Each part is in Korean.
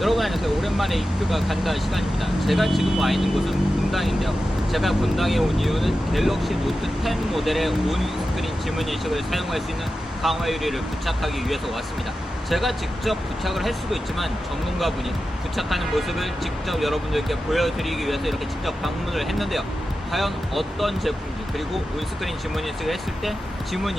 여러분 안녕하세요. 오랜만에 입교가 간다 시간입니다. 제가 지금 와 있는 곳은 분당인데요. 제가 분당에 온 이유는 갤럭시 노트 10 모델의 온스크린 지문 인식을 사용할 수 있는 강화 유리를 부착하기 위해서 왔습니다. 제가 직접 부착을 할 수도 있지만 전문가분이 부착하는 모습을 직접 여러분들께 보여드리기 위해서 이렇게 직접 방문을 했는데요. 과연 어떤 제품인지 그리고 온스크린 지문 인식을 했을 때 지문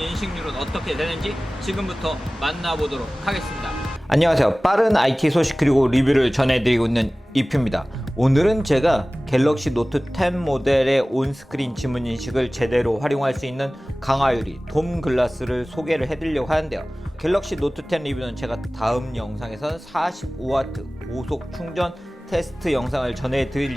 인식률은 어떻게 되는지 지금부터 만나보도록 하겠습니다. 안녕하세요. 빠른 IT 소식 그리고 리뷰를 전해드리고 있는 이표입니다. 오늘은 제가 갤럭시 노트 10 모델의 온스크린 지문 인식을 제대로 활용할 수 있는 강화유리 돔 글라스를 소개를 해드리려고 하는데요. 갤럭시 노트 10 리뷰는 제가 다음 영상에서 45W 고속 충전 테스트 영상을 전해드릴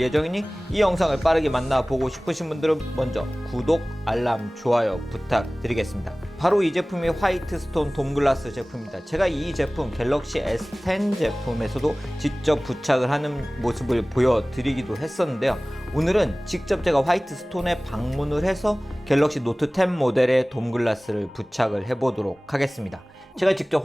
예정이니 이 영상을 빠르게 만나보고 싶으신 분들은 먼저 구독, 알람, 좋아요 부탁드리겠습니다. 바로 이 제품이 화이트 스톤 돔글라스 제품입니다. 제가 이 제품 갤럭시 S10 제품에서도 직접 부착을 하는 모습을 보여드리기도 했었는데요. 오늘은 직접 제가 화이트 스톤에 방문을 해서 갤럭시 노트 10 모델의 돔글라스를 부착을 해보도록 하겠습니다. 제가 직접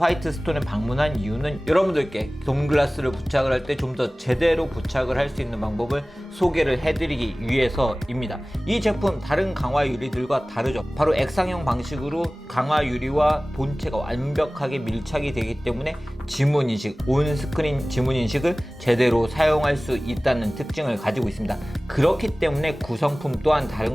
화이트 스톤에 방문한 이유는 여러분들께 돔글라스를 부착을 할 때 좀 더 제대로 부착을 할 수 있는 방법을 소개를 해드리기 위해서입니다. 이 제품 다른 강화 유리들과 다르죠. 바로 액상형 방식으로 강화 유리와 본체가 완벽하게 밀착이 되기 때문에 지문 인식, 온 스크린 지문 인식을 제대로 사용할 수 있다는 특징을 가지고 있습니다. 그렇기 때문에 구성품 또한 다른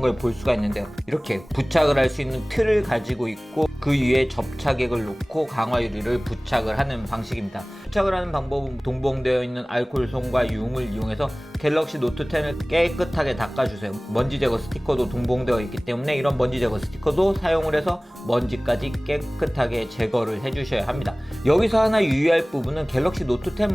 걸 볼 수가 있는데요. 이렇게 부착을 할 수 있는 틀을 가지고 있고 그 위에 접착액을 놓고 강화 유리를 부착을 하는 방식입니다. 부착을 하는 방법은 동봉되어 있는 알코올솜과 유흥을 이용해서 갤럭시 노트 10을 깨끗하게 닦아주세요. 먼지 제거 스티커도 동봉되어 있기 때문에 이런 먼지 제거 스티커도 사용을 해서 먼지까지 깨끗하게 제거를 해주셔야 합니다. 여기서 하나 유의할 부분은 갤럭시 노트 10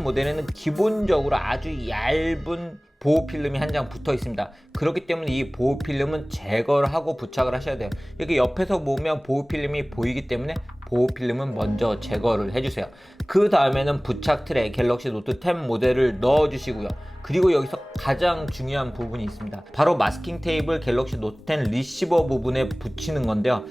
모델에는 기본적으로 아주 얇은 보호 필름이 한 장 붙어 있습니다. 그렇기 때문에 이 보호 필름은 제거를 하고 부착을 하셔야 돼요. 이렇게 옆에서 보면 보호 필름이 보이기 때문에 보호 필름은 먼저 제거를 해주세요. 그 다음에는 부착 틀에 갤럭시 노트 10 모델을 넣어주시고요. 그리고 여기서 가장 중요한 부분이 있습니다. 바로 마스킹 테이프를 갤럭시 노트 10 리시버 부분에 붙이는 건데요.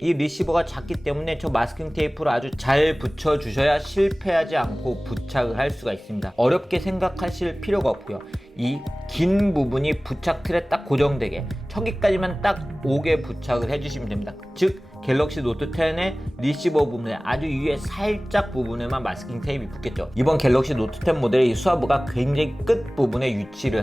이 리시버가 작기 때문에 저 마스킹 테이프를 아주 잘 붙여주셔야 실패하지 않고 부착을 할 수가 있습니다. 어렵게 생각하실 필요가 없고요. 이 긴 부분이 부착 틀에 딱 고정되게 저기까지만 딱 오게 부착을 해주시면 됩니다. 즉 갤럭시 노트 10의 리시버 부분에 아주 위에 살짝 부분에만 마스킹 테이프가 붙겠죠. 이번 갤럭시 노트 10 모델의 이 수화부가 굉장히 끝 부분에 위치를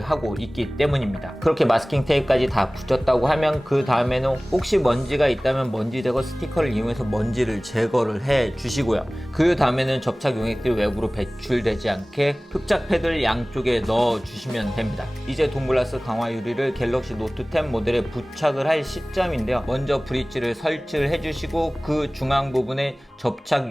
하고 있기 때문입니다. 그렇게 마스킹 테이프까지 다 붙였다고 하면 그 다음에는 혹시 먼지가 있다면 먼지 제거 스티커를 이용해서 먼지를 제거를 해 주시고요. 그 다음에는 접착 용액들이 외부로 배출되지 않게 흡착 패드를 양쪽에 넣어 주시면 됩니다. 이제 동글라스 강화 유리를 갤럭시 노트 10 모델에 부착을 할 시점인데요. 먼저 브릿지를 설치를 해 주시고 그 중앙 부분에 접착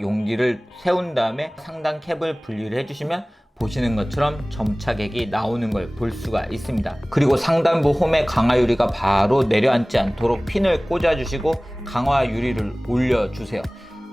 용기를 세운 다음에 상단 캡을 분리를 해주시면 보시는 것처럼 점착액이 나오는 걸 볼 수가 있습니다. 그리고 상단부 홈에 강화 유리가 바로 내려앉지 않도록 핀을 꽂아주시고 강화 유리를 올려주세요.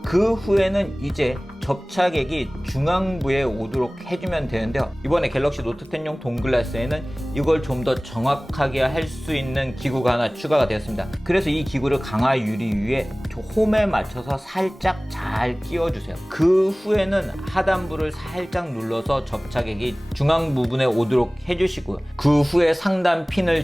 그 후에는 이제 접착액이 중앙부에 오도록 해주면 되는데요. 이번에 갤럭시 노트 10용 동글라스에는 이걸 좀 더 정확하게 할 수 있는 기구가 하나 추가가 되었습니다. 그래서 이 기구를 강화 유리 위에 홈에 맞춰서 살짝 잘 끼워주세요. 그 후에는 하단부를 살짝 눌러서 접착액이 중앙 부분에 오도록 해주시고요. 그 후에 상단 핀을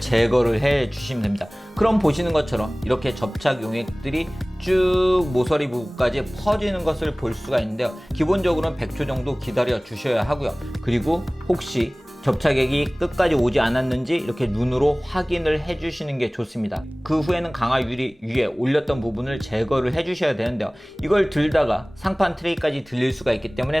제거를 해 주시면 됩니다. 그럼 보시는 것처럼 이렇게 접착 용액들이 쭉 모서리 부분까지 퍼지는 것을 볼 수가 있는데요. 기본적으로는 100초 정도 기다려 주셔야 하고요. 그리고 혹시 접착액이 끝까지 오지 않았는지 이렇게 눈으로 확인을 해주시는 게 좋습니다. 그 후에는 강화 유리 위에 올렸던 부분을 제거를 해주셔야 되는데요. 이걸 들다가 상판 트레이까지 들릴 수가 있기 때문에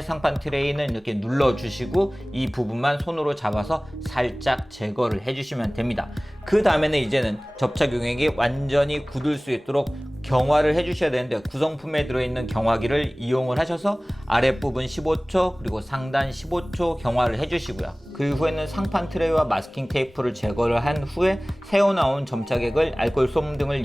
상판 트레이는 이렇게 눌러주시고 이 부분만 손으로 잡아서 살짝 제거를 해주시면 됩니다. 그 다음에는 이제는 접착 용액이 완전히 굳을 수 있도록 경화를 해주셔야 되는데 구성품에 들어있는 경화기를 이용을 하셔서 아랫부분 15초 그리고 상단 15초 경화를 해주시고요. 그 후에는 상판 트레이와 마스킹 테이프를 제거를 한 후에 새어 나온 점착액을 알코올 솜 등을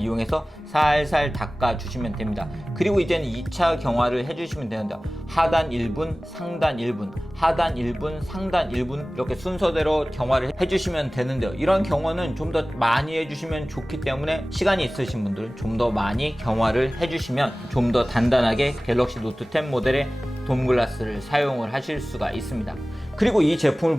이용해서 살살 닦아 주시면 됩니다. 그리고 이제는 2차 경화를 해주시면 되는데 하단 1분, 상단 1분, 하단 1분, 상단 1분 이렇게 순서대로 경화를 해주시면 되는데요. 이런 경화는 좀 더 많이 해주시면 좋기 때문에 시간이 있으신 분들은 좀 더 많이 경화를 해주시면 좀 더 단단하게 갤럭시 노트 10 모델의 돔글라스를 사용을 하실 수가 있습니다. 그리고 이 제품을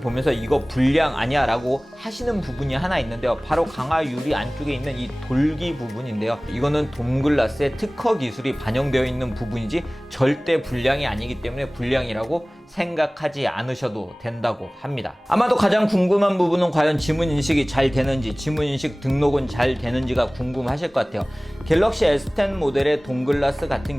보면서 이거 불량 아니야 라고 하시는 부분이 하나 있는데요. 바로 강화 유리 안쪽에 있는 이 돌기 부분인데요. 이거는 돔글라스의 특허 기술이 반영되어 있는 부분이지 절대 불량이 아니기 때문에 불량이라고 생각하지 않으셔도 된다고 합니다. 아마도 가장 궁금한 부분은 과연 지문 인식이 잘 되는지, 지문 인식 등록은 잘 되는지가 궁금하실 것 같아요. 갤럭시 S10 모델의 동글라스 같은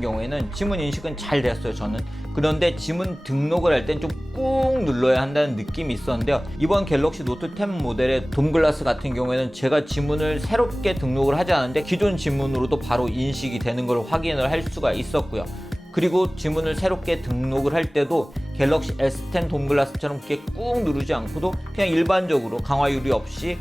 경우에는 지문 인식은 잘 됐어요, 저는. 그런데 지문 등록을 할 땐 좀 꾹 눌러야 한다는 느낌이 있었는데요. 이번 갤럭시 노트 10 모델의 돔글라스 같은 경우에는 제가 지문을 새롭게 등록을 하지 않았는데 기존 지문으로도 바로 인식이 되는 걸 확인을 할 수가 있었고요. 그리고 지문을 새롭게 등록을 할 때도 갤럭시 S10 돔글라스처럼 그렇게 꾹 누르지 않고도 그냥 일반적으로 강화 유리 없이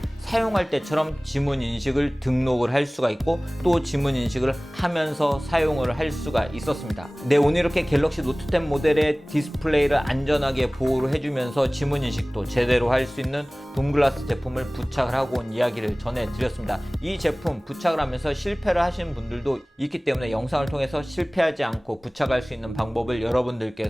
사용할 때처럼 지문 인식을 등록을 할 수가 있고 또 지문 인식을 하면서 사용을 할 수가 있었습니다. 네, 오늘 이렇게 갤럭시 노트 10 모델의 디스플레이를 안전하게 보호를 해주면서 지문 인식도 제대로 할 수 있는 돔글라스 제품을 부착을 하고 온 이야기를 전해드렸습니다. 이 제품 부착을 하면서 실패를 하신 분들도 있기 때문에 영상을 통해서 실패하지 않고 부착할 수 있는 방법을 여러분들께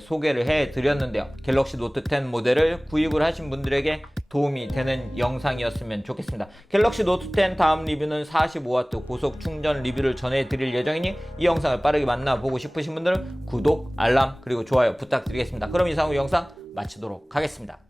소개를 해드렸는데 요. 갤럭시 노트 10 모델을 구입을 하신 분들에게 도움이 되는 영상이었으면 좋겠습니다. 갤럭시 노트 10 다음 리뷰는 45W 고속 충전 리뷰를 전해드릴 예정이니 이 영상을 빠르게 만나보고 싶으신 분들은 구독, 알람, 그리고 좋아요 부탁드리겠습니다. 그럼 이상 후 영상 마치도록 하겠습니다.